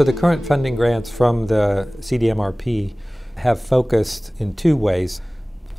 So the current funding grants from the CDMRP have focused in two ways.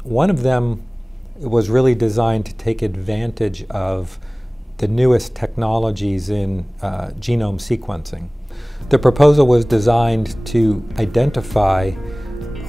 One of them was really designed to take advantage of the newest technologies in uh, genome sequencing. The proposal was designed to identify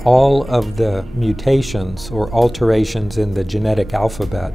all of the mutations or alterations in the genetic alphabet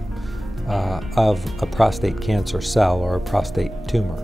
uh, of a prostate cancer cell or a prostate tumor.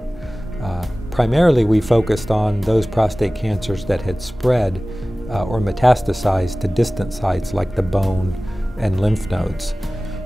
Uh, primarily, we focused on those prostate cancers that had spread uh, or metastasized to distant sites like the bone and lymph nodes.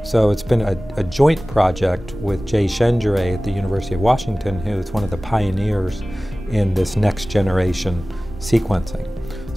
So it's been a, a joint project with Jay Shendure at the University of Washington, who is one of the pioneers in this next generation sequencing.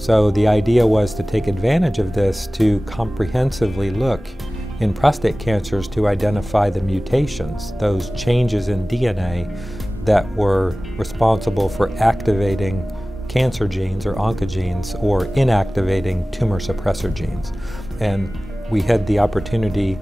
So the idea was to take advantage of this to comprehensively look in prostate cancers to identify the mutations, those changes in DNA that were responsible for activating cancer genes or oncogenes or inactivating tumor suppressor genes. And we had the opportunity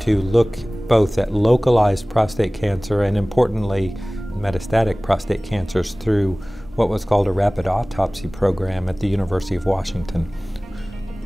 to look both at localized prostate cancer and importantly metastatic prostate cancers through what was called a rapid autopsy program at the University of Washington.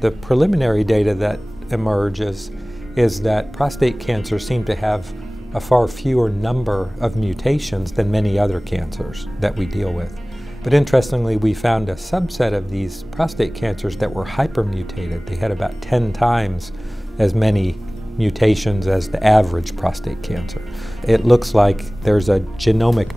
The preliminary data that emerges is that prostate cancer seem to have a far fewer number of mutations than many other cancers that we deal with. But interestingly, we found a subset of these prostate cancers that were hypermutated. They had about 10 times as many mutations as the average prostate cancer. It looks like there's a genomic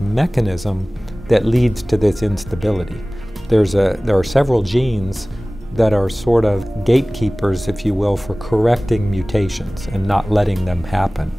mechanism that leads to this instability. There's a, there are several genes that are sort of gatekeepers, if you will, for correcting mutations and not letting them happen.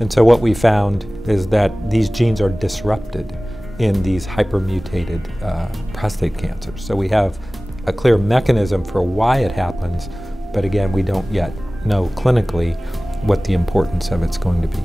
And so what we found is that these genes are disrupted in these hypermutated uh, prostate cancers. So we have a clear mechanism for why it happens, but again, we don't yet know clinically what the importance of it's going to be.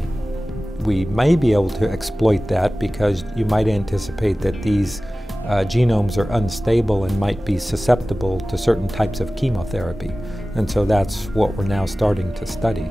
We may be able to exploit that because you might anticipate that these uh, genomes are unstable and might be susceptible to certain types of chemotherapy. And so that's what we're now starting to study.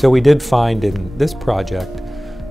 So we did find in this project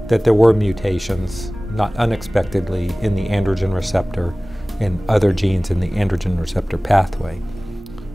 that there were mutations, not unexpectedly, in the androgen receptor and other genes in the androgen receptor pathway.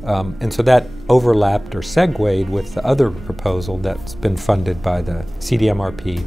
Um, and so that overlapped or segued with the other proposal that's been funded by the CDMRP.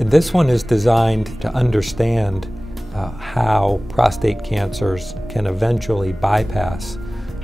And this one is designed to understand uh, how prostate cancers can eventually bypass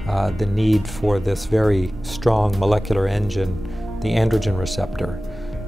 uh, the need for this very strong molecular engine, the androgen receptor,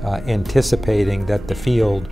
uh, anticipating that the field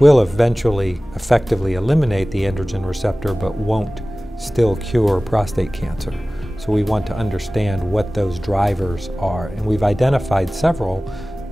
will eventually effectively eliminate the androgen receptor but won't still cure prostate cancer. So we want to understand what those drivers are. And we've identified several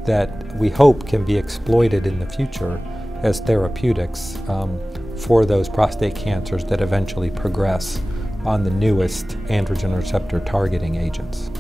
that we hope can be exploited in the future as therapeutics um, for those prostate cancers that eventually progress on the newest androgen receptor targeting agents.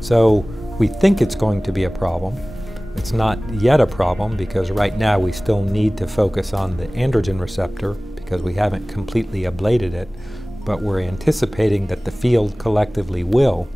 So we think it's going to be a problem. It's not yet a problem because right now we still need to focus on the androgen receptor because we haven't completely ablated it, but we're anticipating that the field collectively will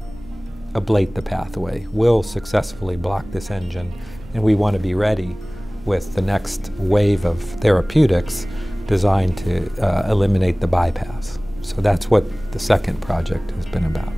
ablate the pathway, will successfully block this engine, and we want to be ready with the next wave of therapeutics designed to uh, eliminate the bypass. So that's what the second project has been about.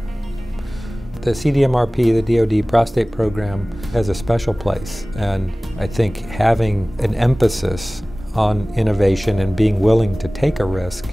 The CDMRP, the DoD prostate program, has a special place, and I think having an emphasis on innovation and being willing to take a risk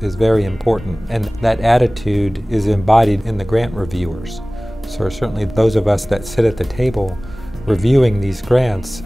is very important. And that attitude is embodied in the grant reviewers. So certainly those of us that sit at the table reviewing these grants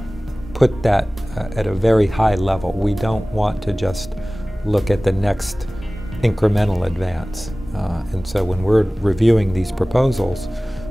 put that uh, at a very high level. We don't want to just look at the next incremental advance. Uh, and so when we're reviewing these proposals,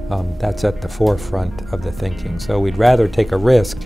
um, that's at the forefront of the thinking. So we'd rather take a risk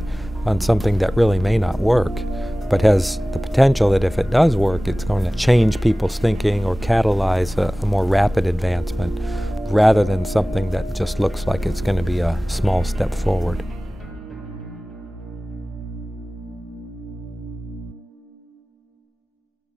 on something that really may not work but has the potential that if it does work, it's going to change people's thinking or catalyze a, a more rapid advancement rather than something that just looks like it's going to be a small step forward.